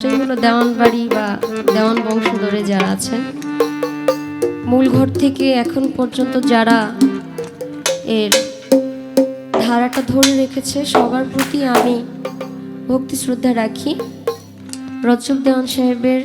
হলো দেওয়ান বাড়ি বা দেওয়ান বংশধরে যারা আছেন। মূল ঘর থেকে এখন পর্যন্ত যারা এর ধারাটা ধরে রেখেছে, সবার প্রতি আমি ভক্তি শ্রদ্ধা রাখি। রজব দেওয়ান সাহেবের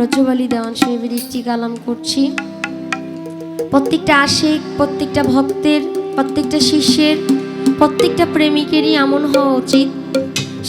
রজব আলী দেওয়ান সাহেবের একটি কালাম করছি। প্রত্যেকটা আশিক, প্রত্যেকটা ভক্তের, প্রত্যেকটা শিষ্যের, প্রত্যেকটা প্রেমিকেরই এমন হওয়া উচিত,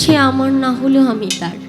সে আমার না হলেও আমি তার।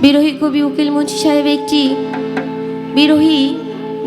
বিরোহী কবি উকিল মুন্সি সাহেব একটি বিরোহী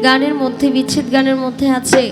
গানের মধ্যে, বিচ্ছেদ গানের মধ্যে আছে।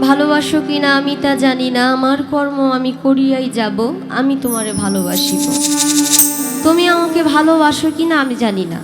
ভালোবাসো কিনা আমি তা জানি না, আমার কর্ম আমি করিয়াই যাব, আমি তোমারে ভালোবাসিব। তুমি আমাকে ভালোবাসো কিনা আমি জানি না।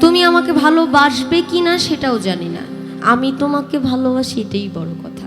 তুমি আমাকে ভালোবাসবে কিনা সেটাও জানি না। আমি তোমাকে ভালোবাসি, এটাই বড় কথা।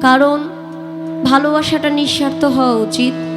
কারণ ভালোবাসাটা নিঃস্বার্থ হওয়া উচিত।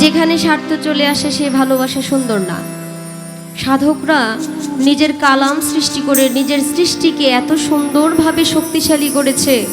যেখানে স্বার্থ চলে আসে সে ভালোবাসা সুন্দর না। সাধকরা নিজের কালাম সৃষ্টি করে নিজের সৃষ্টিকে এত সুন্দরভাবে শক্তিশালী করেছে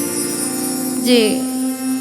যে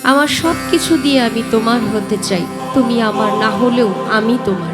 আমার সব কিছু দিয়ে আমি তোমার হতে চাই। তুমি আমার না হলেও আমি তোমার।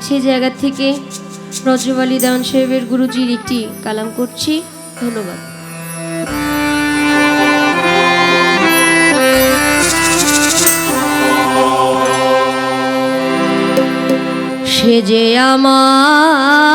সে জায়গা থেকে রজব আলী দেওয়ান সাহেবের গুরুজির একটি কালাম করছি। ধন্যবাদ। সে যে আমার।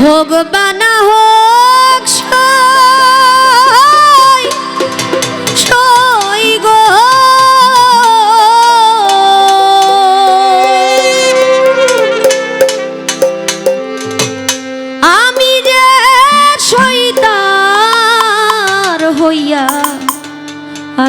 হোক বানা হোক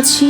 আছি।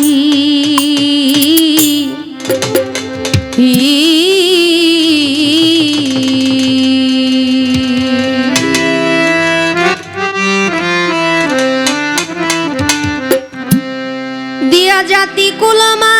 দিয়া জাতি কুলমা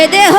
এ দেহ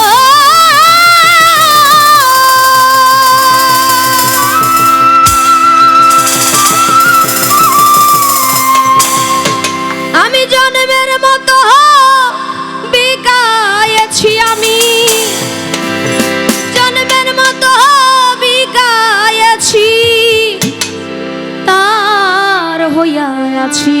আছি।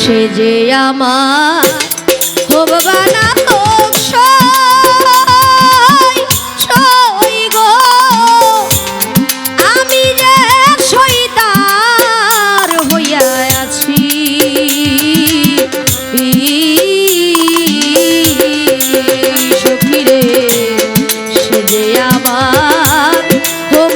সে যে আমার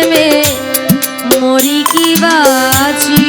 জন্মে মরি কি বাছি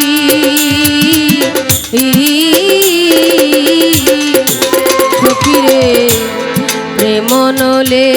সখীরে প্রেম নলে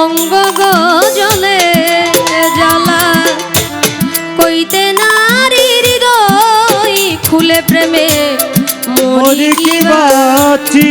অঙ্গ গজলে জ্বালা। কইতে নারী হৃদয় খুলে প্রেমে মরি কি বাছি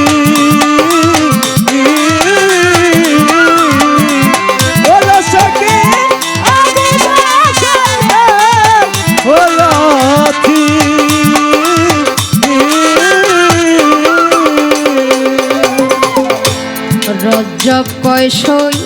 রজ্জব কয়সই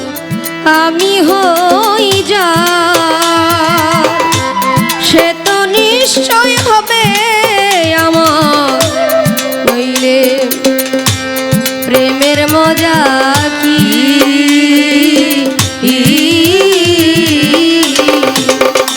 আমি হই যা সে তো নিশ্চয় হবে আমার। কইলে প্রেমের মজা কি?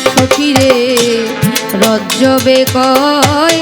সখিরে রজ্জবে কয়